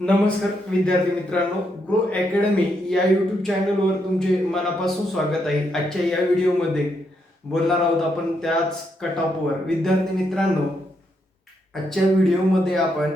नमस्कार विद्यार्थी मित्रांनो. ग्रो अकॅडमी या यूट्यूब चॅनलवर तुमचे मनापासून स्वागत आहे. आजच्या या व्हिडिओमध्ये बोलणार आहोत आपण त्याच कट ऑफवर विद्यार्थी मित्रांनो आजच्या व्हिडिओमध्ये आपण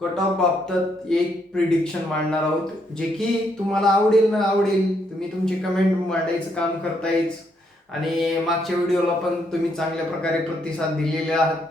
कट ऑफ बाबतीत एक प्रिडिक्शन मांडणार आहोत जे की तुम्हाला आवडेल ना आवडेल तुम्ही तुमची कमेंट मांडायचं काम करतायच. आणि मागच्या व्हिडिओला पण तुम्ही चांगल्या प्रकारे प्रतिसाद दिलेले आहात.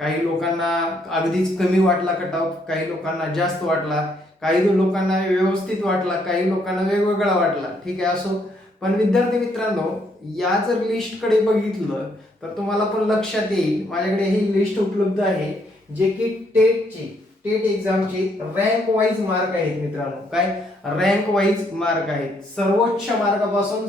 काही लोकांना अगदीच कमी वाटला कटाव काही लोकांना जास्त वाटला काही लोकांना व्यवस्थित वाटला काही लोकांना वेगवेगळा वाटला. ठीक आहे असो. पण विद्यार्थी मित्रांनो या जर लिस्टकडे बघितलं तर तुम्हाला पण लक्षात येईल माझ्याकडे ही लिस्ट उपलब्ध आहे जे की टेटची टेट एक्झामचे रँक वाईज मार्क आहेत मित्रांनो. काय? रँक वाईज मार्क आहेत. सर्वोच्च मार्कापासून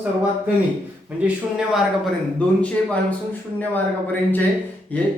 सर्वात कमी म्हणजे शून्य मार्कापर्यंत दोनशे पासून शून्य मार्कापर्यंतचे हे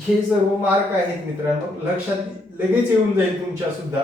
हे सर्व मार्क आहेत मित्रांनो. लक्षात लगेच येऊन जाईल तुमच्या सुद्धा.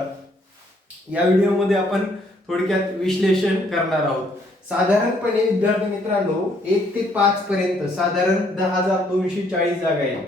या व्हिडिओमध्ये आपण थोडक्यात विश्लेषण करणार आहोत. साधारणपणे विद्यार्थी मित्रांनो एक ते पाच पर्यंत साधारण दहा हजार दोनशे चाळीस जागा आहेत.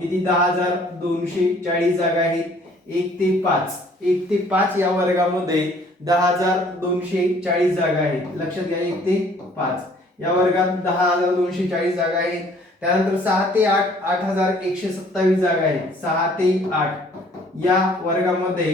किती? दहा हजार दोनशे चाळीस जागा आहेत. एक ते पाच. एक ते पाच या वर्गामध्ये दहा हजार दोनशे चाळीस जागा आहेत. लक्षात घ्या एक ते पाच. या वर्गात दहा हजार दोनशे चाळीस जागा आहेत. त्यानंतर सहा ते आठ आठ हजार एकशे सत्तावीस जागा आहेत. सहा ते आठ. या वर्गामध्ये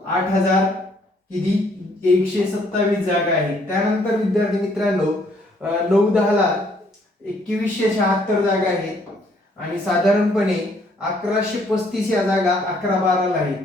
आठ हजार किती? एकशे सत्तावीस जागा आहे त्यानंतर विद्यार्थी मित्रांनो नऊ दहाला एकवीसशे शहात्तर जागा आहेत. आणि साधारणपणे अकराशे पस्तीस या जागा अकरा बाराला आहेत.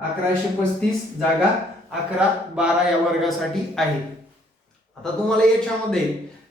अकराशे पस्तीस जागा अकरा बारा या वर्गासाठी आहेत. आता तुम्हाला याच्यामध्ये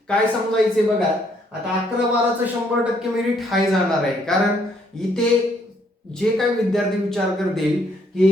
काय समजायचे बघा? आता अकरा बाराचं शंभर टक्के मेरिट हाय जाणार आहे. कारण इथे जे काही विद्यार्थी विचार करतील की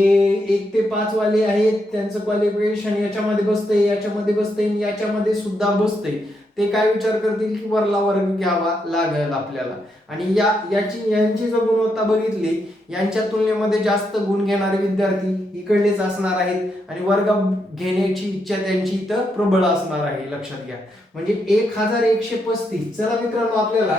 एक ते पाच वाले आहेत त्यांचं क्वालिफिकेशन याच्यामध्ये बसतंय याच्यामध्ये बसतंय याच्यामध्ये सुद्धा बसतंय. ते काय विचार करतील की वरला वर्ग घ्यावा लागेल आपल्याला. आणि या याची यांची जर गुणवत्ता बघितली यांच्या तुलनेमध्ये जास्त गुण घेणारे विद्यार्थी इकडलेच असणार आहेत आणि वर्ग घेण्याची इच्छा त्यांची इथं प्रबळ असणार आहे लक्षात घ्या. म्हणजे एक हजार एकशे पस्तीस चला मित्रांनो आपल्याला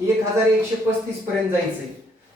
एक हजार एकशे पस्तीस पर्यंत जायचंय.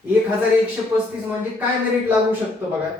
एक हजार एकशे पस्तीस म्हणजे काय मेरिट लागू शकतं बघा.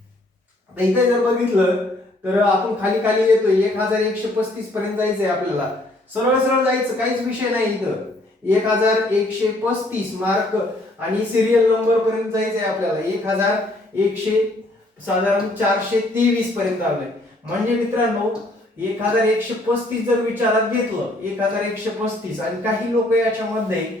इथे जर बघितलं तर आपण खाली खाली येतोय एक हजार एकशे पस्तीस पर्यंत जायचंय आपल्याला. सरळ सरळ जायचं काहीच विषय नाही इथं. एक हजार एकशे पस्तीस मार्क आणि सिरियल नंबर पर्यंत जायचंय आपल्याला. एक हजार एकशे साधारण चारशे तेवीस पर्यंत आलंय. म्हणजे मित्रांनो एक हजार एकशे पस्तीस जर विचारात घेतलं एक हजार एकशे पस्तीस आणि काही लोक याच्यामध्ये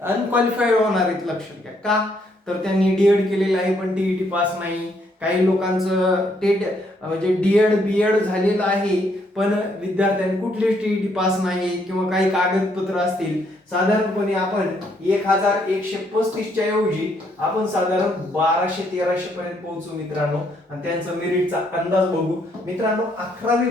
अनक्वालिफाईड होणार आहेत लक्षात घ्या. का? तर त्यांनी डीएड केलेलं आहे पण डीईटी पास नाही. काही लोकांचं टेट म्हणजे डीएड बीएड झालेलं आहे पण विद्यार्थ्यांनी कुठलीच डी पास नाही किंवा काही कागदपत्र असतील. साधारणपणे आपण एक हजार एकशे पस्तीसच्या ऐवजी आपण साधारण बाराशे तेराशे पर्यंत पोहोचू मित्रांनो. आणि त्यांचं मेरिटचा अंदाज बघू. मित्रांनो अकरावी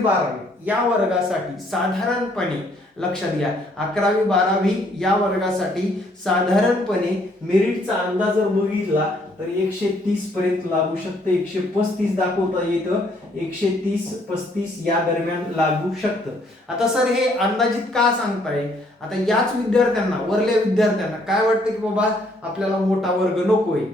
बारावी या वर्गासाठी साधारणपणे लक्षात घ्या. अकरावी बारावी या वर्गासाठी साधारणपणे मेरिटचा अंदाज जर बघितला तर एकशे तीस पर्यंत लागू शकतं. एकशे पस्तीस दाखवता येतं. एकशे तीस पस्तीस या दरम्यान लागू शकतं. आता सर हे अंदाजित का सांगताय? आता याच विद्यार्थ्यांना वरल्या विद्यार्थ्यांना काय वाटतं की बाबा आपल्याला मोठा वर्ग नकोय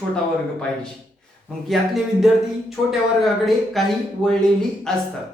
छोटा वर्ग पाहिजे? मग यातले विद्यार्थी छोट्या वर्गाकडे काही वळलेली असतात.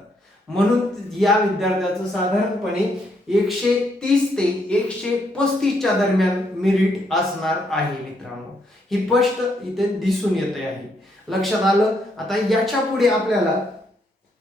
म्हणून या विद्यार्थ्याचं साधारणपणे एकशे तीस ते एकशे पस्तीसच्या दरम्यान मेरिट असणार आहे मित्रांनो. ही स्पष्ट इथे दिसून येते आहे. लक्षात आलं? आता याच्यापुढे आपल्याला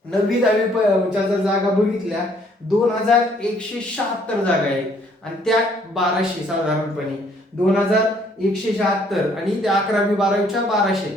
नववी दहावीच्या जर जागा बघितल्या दोन हजार एकशे शहात्तर जागा आहेत. आणि त्या बाराशे साधारणपणे. दोन हजार एकशे शहात्तर आणि त्या अकरावी बारावीच्या बाराशे.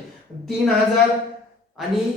तीन हजार आणि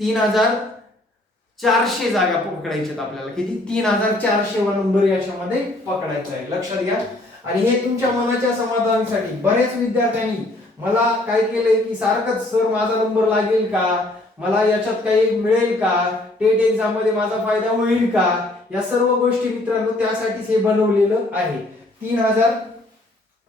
तीन हजार चारशे जागा पकडायच्यात आपल्याला. किती? तीन हजार चारशे वा नंबर याच्यामध्ये पकडायचा आहे. लक्षात घ्या. आणि हे तुमच्या मनाच्या समाधानासाठी बऱ्याच विद्यार्थ्यांनी मला काय केलंय की सारखंच सर माझा नंबर लागेल का? मला याच्यात काही मिळेल का? टेट एक्झाममध्ये माझा फायदा होईल का? या सर्व गोष्टी मित्रांनो त्यासाठीच हे बनवलेलं आहे. तीन हजार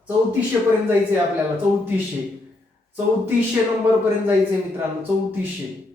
चौतीसशे पर्यंत जायचंय आपल्याला. चौतीसशे. चौतीसशे नंबर पर्यंत जायचंय मित्रांनो. चौतीसशे.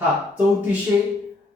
हा चौतीसशे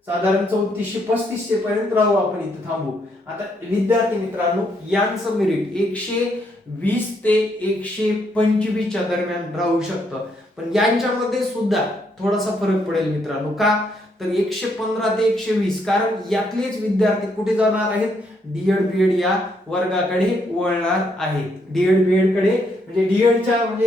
साधारण चौतीसशे पस्तीसशे पर्यंत राहू आपण इथं थांबू. आता विद्यार्थी मित्रांनो यांचं मेरिट एकशे वीस ते एकशे पंचवीसच्या दरम्यान राहू शकतं. पण यांच्यामध्ये सुद्धा थोडासा फरक पडेल मित्रांनो. का? तर एकशे पंधरा ते एकशे वीस. कारण यातलेच विद्यार्थी कुठे जाणार आहेत? डीएड बीएड या वर्गाकडे वळणार आहेत. डीएड बीएडकडे म्हणजे डीएडच्या म्हणजे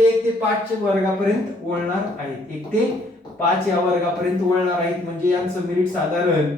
एक ते पाचच्या वर्गापर्यंत वळणार आहेत. एक ते पाच या वर्गापर्यंत वळणार आहेत म्हणजे यांचं मेरिट साधारण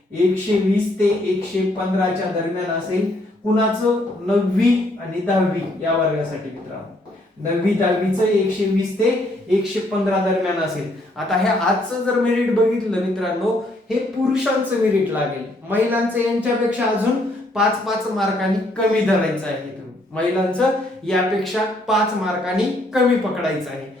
एकशे वीस ते एकशे पंधराच्या दरम्यान असेल. कुणाचं? नववी आणि दहावी या वर्गासाठी मित्रांनो. नववी दहावीचं एकशे वीस ते एकशे पंधरा दरम्यान असेल. आता हे आजचं जर मेरिट बघितलं मित्रांनो हे पुरुषांचं मेरिट लागेल. महिलांचं यांच्यापेक्षा अजून पाच पाच मार्कांनी कमी धरायचं आहे महिलांचं यापेक्षा पाच मार्कांनी कमी पकडायचं आहे.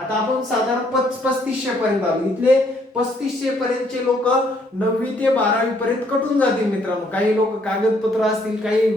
आता आपण साधारण पच पस्तीसशे पर्यंत आलो इथले पस्तीसशे पर्यंतचे लोक नववी ते बारावी पर्यंत कटून जातील मित्रांनो. काही लोक कागदपत्र असतील काही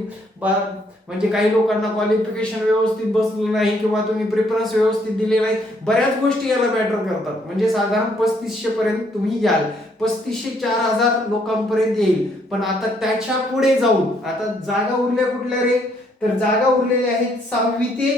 म्हणजे काही लोकांना क्वालिफिकेशन व्यवस्थित बसलं नाही किंवा तुम्ही प्रिफरन्स व्यवस्थित दिले नाही. बऱ्याच गोष्टी याला मॅटर करतात. म्हणजे साधारण पस्तीसशे पर्यंत तुम्ही याल. पस्तीसशे चार हजार लोकांपर्यंत येईल. पण आता त्याच्या पुढे जाऊन आता जागा उरल्या कुठल्या रे? तर जागा उरलेल्या आहेत सहावी ते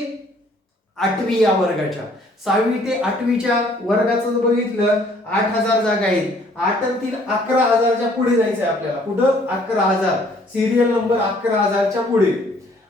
आठवी या वर्गाच्या. सहावी ते आठवीच्या वर्गाचं जर बघितलं आठ हजार जागा आहेत. आठतील अकरा हजारच्या पुढे जायचं आहे आपल्याला. कुठं? अकरा हजार. सिरियल नंबर अकरा हजारच्या पुढे.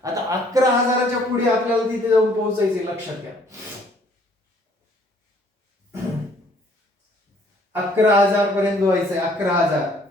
आता अकरा हजाराच्या पुढे आपल्याला तिथे जाऊन पोहोचायचे लक्षात घ्या. अकरा हजार पर्यंत व्हायचंय अकरा हजार.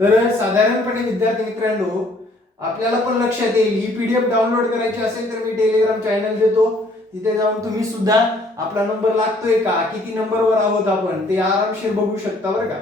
तर साधारणपणे विद्यार्थी मित्रांनो आपल्याला पण लक्षात येईल ही पीडीएफ डाउनलोड करायची असेल तर मी टेलिग्राम चॅनल देतो. तिथे जाऊन तुम्ही सुद्धा आपला नंबर लागतोय का? किती नंबरवर आहोत आपण? ते आरामशीर बघू शकता बरं का?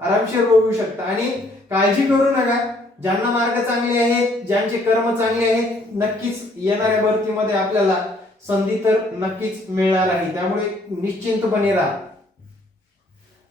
आरामशीर बघू शकता. आणि काळजी करू नका. ज्यांना मार्ग चांगले आहेत ज्यांचे कर्म चांगले आहेत नक्कीच येणाऱ्या भरतीमध्ये आपल्याला संधी तर नक्कीच मिळणार आहे. त्यामुळे निश्चिंतपणे राहा.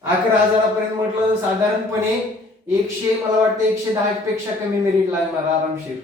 अकरा हजारापर्यंत म्हटलं तर साधारणपणे एकशे मला वाटतं एकशे दहा पेक्षा कमी मेरिट लागणार आरामशीर.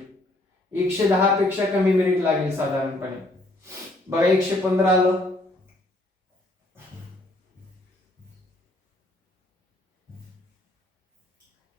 एकशे दहा पेक्षा कमी मेरिट लागेल साधारणपणे. बघा एकशे पंधरा आलं.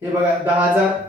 हे बघा दहा हजार.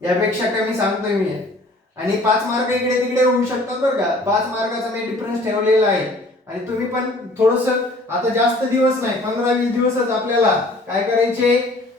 यापेक्षा कमी सांगतोय मी. आणि पाच मार्क इकडे तिकडे होऊ शकतात बरं का. पाच मार्काचा मी डिफरन्स ठेवलेला आहे. आणि तुम्ही पण थोडस आता जास्त दिवस नाही पंधरा वीस दिवसच आपल्याला काय करायचे?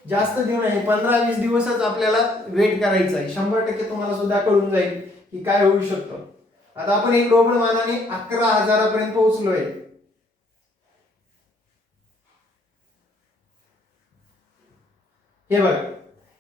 जास्त दिवस नाही पंधरा वीस दिवसच आपल्याला वेट करायचं आहे. शंभर टक्के तुम्हाला सुद्धा कळून जाईल की काय होऊ शकतं. आता आपण एक रोबड मानाने अकरा हजारापर्यंत पोहोचलोय. हे बघा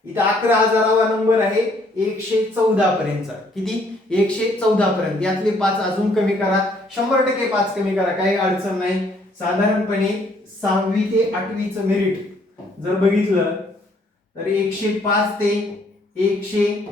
इथं अकरा हजारावा नंबर आहे एकशे चौदा पर्यंतचा किती? एकशे चौदा पर्यंत यातले पाच अजून कमी करा. शंभर टक्के पाच कमी करा काही अडचण नाही. साधारणपणे सहावी ते आठवीचं मेरिट जर बघितलं तर एकशे पाच ते एकशे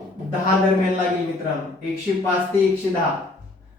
दहा दरम्यान लागेल मित्रांनो. एकशे पाच ते एकशे दहा.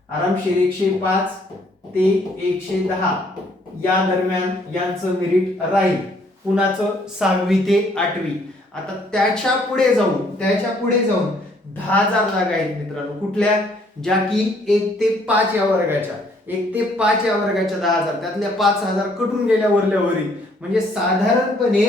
आरामशीर एकशे पाच ते एकशे दहा. या दरम्यान यांचं मेरिट राहील. कुणाचं? सहावी ते आठवी. आता त्याच्या पुढे जाऊन त्याच्या पुढे जाऊन दहा हजार जागा आहेत मित्रांनो. कुठल्या? ज्या की एक ते पाच या वर्गाच्या. एक ते पाच या वर्गाच्या दहा हजार. त्यातल्या पाच हजार कटून गेल्या वरल्यावरी म्हणजे साधारणपणे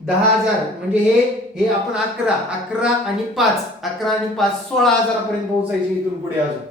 दहा हजार. म्हणजे हे हे आपण अकरा अकरा आणि पाच. अकरा आणि पाच सोळा हजारापर्यंत पोहोचायचे इथून पुढे अजून.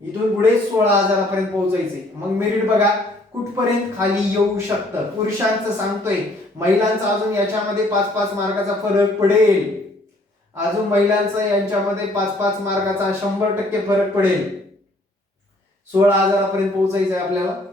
इथून पुढे सोळा हजारापर्यंत पोहोचायचे. मग मेरिट बघा. कुठपर्यंत खाली येऊ शकतं? पुरुषांचं सांगतोय. महिलांचा अजून याच्यामध्ये पाच पाच मार्काचा फरक पडेल. अजून महिलांचा यांच्यामध्ये पाच पाच मार्काचा शंभर टक्के फरक पडेल. सोळा हजारापर्यंत पोहोचायचं आहे आपल्याला.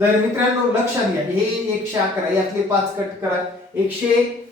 तर मित्रांनो लक्षात घ्या. हे एकशे अकरा यातले पाच कट करा. एकशे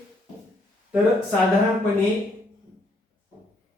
तर साधारणपणे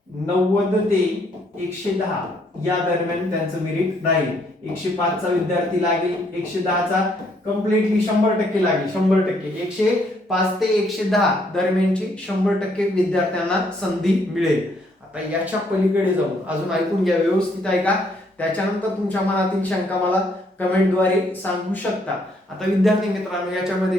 नव्वद ते एकशे दहा. या दरम्यान त्यांचं मेरिट राहील एकशे पाचचा विद्यार्थी लागेल एकशे दहाचा कम्प्लिटली शंभर टक्के लागेल शंभर टक्के. एकशे पाच ते एकशे दहा दरम्यानची शंभर टक्के विद्यार्थ्यांना संधी मिळेल. आता याच्या पलीकडे जाऊन अजून ऐकून घ्या व्यवस्थित ऐका. त्याच्यानंतर तुमच्या मनातील शंका मला कमेंटद्वारे सांगू शकता. आता विद्यार्थी मित्रांनो याच्यामध्ये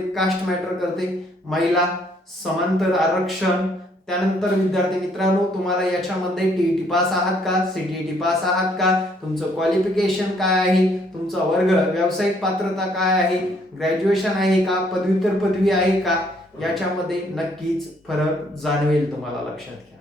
कास्ट मॅटर करते. महिला समांतर आरक्षण त्यानंतर विद्यार्थी मित्रांनो तुम्हाला याच्यामध्ये टीईटी पास आहात का सीटीईटी पास आहात का तुमचं क्वालिफिकेशन काय आहे तुमचा वर्ग व्यावसायिक पात्रता काय आहे ग्रॅज्युएशन आहे का पदव्युत्तर पदवी आहे का याच्यामध्ये नक्कीच फरक जाणवेल तुम्हाला लक्षात घ्या.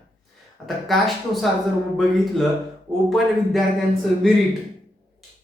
आता कास्टनुसार जर बघितलं ओपन विद्यार्थ्यांचं विरिट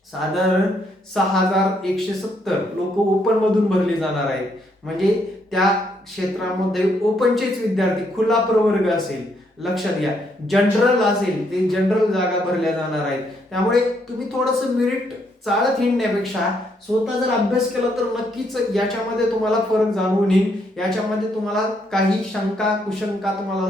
साधारण सहा हजार एकशे सत्तर लोक ओपन मधून भरले जाणार आहेत. म्हणजे त्या क्षेत्रामध्ये ओपनचेच विद्यार्थी खुला प्रवर्ग असेल लक्षात घ्या. जनरल असेल ते जनरल जागा भरल्या जाणार आहेत. त्यामुळे तुम्ही थोडस मिरिट चाळत हिंडण्यापेक्षा स्वतः जर अभ्यास केला तर नक्कीच याच्यामध्ये तुम्हाला फरक जाणवून येईल. याच्यामध्ये तुम्हाला काही शंका कुशंका तुम्हाला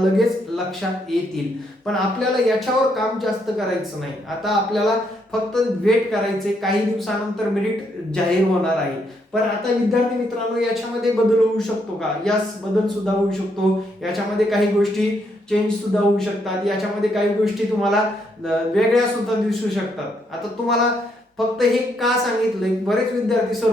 लगेच लक्षात येतील. पण आपल्याला याच्यावर काम जास्त करायचं नाही. आता आपल्याला फक्त वेट करायचे काही दिवसानंतर मेरिट जाहीर होणार आहे. पण आता विद्यार्थी मित्रांनो याच्यामध्ये बदल होऊ शकतो का? यास बदल सुद्धा होऊ शकतो. याच्यामध्ये काही गोष्टी चेंज सुद्धा होऊ शकतात. याच्यामध्ये काही गोष्टी तुम्हाला वेगळ्या सुद्धा दिसू शकतात. आता तुम्हाला फक्त हे का सांगितलंय? बरेच विद्यार्थी सर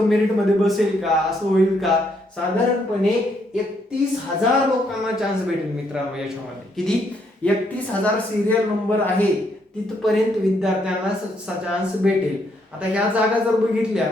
मेरिटमध्ये बसेल का? असं होईल का? साधारणपणे एकतीस हजार लोकांना चान्स भेटेल मित्रांनो याच्यामध्ये. किती? एकतीस हजार सिरियल नंबर आहे तिथपर्यंत विद्यार्थ्यांना चान्स भेटेल. आता ह्या जागा जर बघितल्या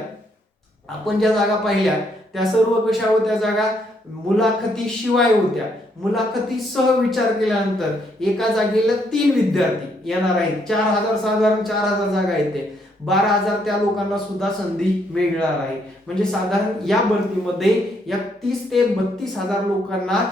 आपण ज्या जागा पाहिल्या त्या सर्व कशा होत्या जागा? मुलाखती शिवाय होत्या. मुलाखतीसह विचार केल्यानंतर एका जागेला तीन विद्यार्थी येणार आहेत. चार हजार साधारण चार हजार जागा आहेत ते. बारा हजार त्या लोकांना सुद्धा संधी मिळणार आहे. म्हणजे साधारण या भरतीमध्ये एकतीस ते बत्तीस हजार लोकांना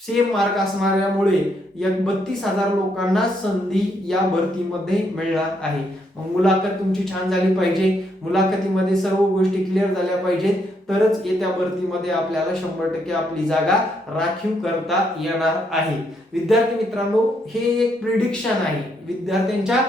सेम मार्क असणाऱ्यामुळे एक बत्तीस हजार लोकांना संधी या भरतीमध्ये मिळणार आहे. मग मुलाखत तुमची छान झाली पाहिजे. मुलाखतीमध्ये सर्व गोष्टी क्लिअर झाल्या पाहिजेत. तरच येत्या भरतीमध्ये आपल्याला शंभर टक्के आपली जागा राखीव करता येणार आहे. विद्यार्थी मित्रांनो हे एक प्रिडिक्शन आहे. विद्यार्थ्यांच्या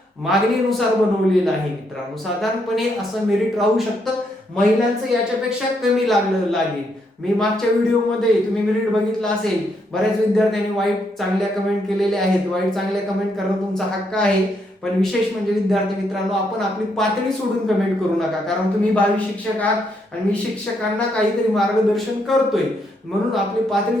मागणीनुसार बनवलेलं आहे मित्रांनो. साधारणपणे असं मेरिट राहू शकतं. महिलांचं याच्यापेक्षा कमी लागलं लागेल. मी मागच्या व्हिडिओमध्ये तुम्ही मिनिट बघितलं असेल बऱ्याच विद्यार्थ्यांनी वाईट चांगल्या कमेंट केलेल्या आहेत. वाईट चांगल्या कमेंट करणं तुमचा हक्क आहे. पण विशेष म्हणजे विद्यार्थी मित्रांनो आपण आपली पातळी सोडून कमेंट करू नका. कारण तुम्ही भावी शिक्षक आहात आणि मी शिक्षकांना काहीतरी मार्गदर्शन करतोय. म्हणून आपली पातळी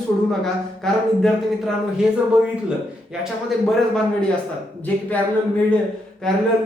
सोडू नका. कारण विद्यार्थी मित्रांनो हे जर बघितलं याच्यामध्ये बरेच भानगडी असतात. जे की पॅरल मिड पॅरल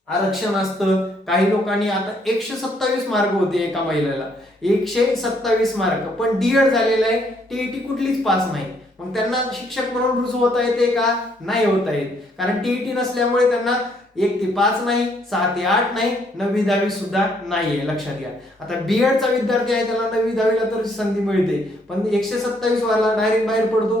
आरक्षण असतं. काही लोकांनी आता एकशे सत्तावीस मार्ग होते एका महिलेला. एकशे सत्तावीस मार्क पण डीएड झालेलं आहे. टीईटी कुठलीच पास नाही. मग त्यांना शिक्षक म्हणून रुजू होता येते का? नाही होता येत. कारण टीईटी नसल्यामुळे त्यांना एक ते पाच नाही सहा ते आठ नाही नववी दहावी सुद्धा नाहीये लक्षात घ्या. आता बीएडचा विद्यार्थी आहे त्याला नववी दहावीला तर संधी मिळते. पण एकशे सत्तावीस वाला डायरेक्ट बाहेर पडतो.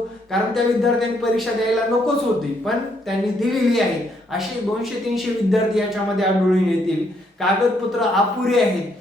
कारण त्या विद्यार्थ्यांनी परीक्षा द्यायला नकोच होती. पण त्यांनी दिलेली आहे. असे दोनशे तीनशे विद्यार्थी याच्यामध्ये आढळून येतील. कागदपत्र अपुरे आहेत.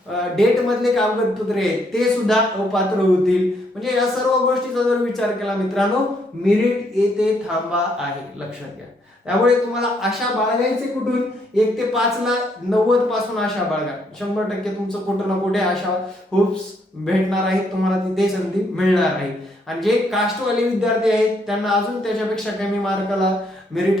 डेट मधले कागदपत्रे ते सुद्धा अपात्र होतील. म्हणजे या सर्व गोष्टीचा जर विचार केला मित्रांनो मिरिट येथे थांबा आहे लक्षात घ्या. त्यामुळे तुम्हाला आशा बाळगायचे कुठून? एक ते पाच ला नव्वदपासून आशा बाळगा शंभर टक्के तुमचं कुठं ना कुठे आशा होप्स भेटणार आहेत तुम्हाला तिथे संधी मिळणार आहे. आणि जे कास्टवाले विद्यार्थी आहेत त्यांना अजून त्याच्यापेक्षा कमी मार्काला मेरिट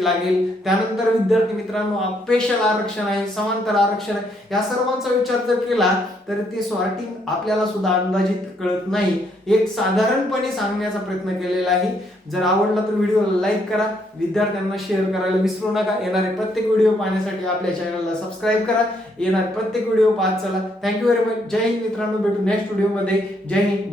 लागेल. त्यानंतर विद्यार्थी मित्रांनो स्पेशल आरक्षण आहे समांतर आरक्षण आहे. या सर्वांचा विचार जर केला तर ते सॉर्टिंग आपल्याला सुद्धा अंदाजित कळत नाही. एक साधारणपणे सांगण्याचा प्रयत्न केलेला आहे. जर आवडला तर व्हिडिओला लाईक करा. विद्यार्थ्यांना शेअर करायला विसरू नका. येणारे प्रत्येक व्हिडिओ पाहण्यासाठी आपल्या चॅनलला सबस्क्राईब करा. येणारे प्रत्येक व्हिडिओ पाहत चला. थँक्यू व्हेरी मच जय हिंद मित्रांनो. भेटू नेक्स्ट व्हिडिओमध्ये जय हिंद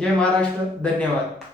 जय महाराष्ट्र. धन्यवाद.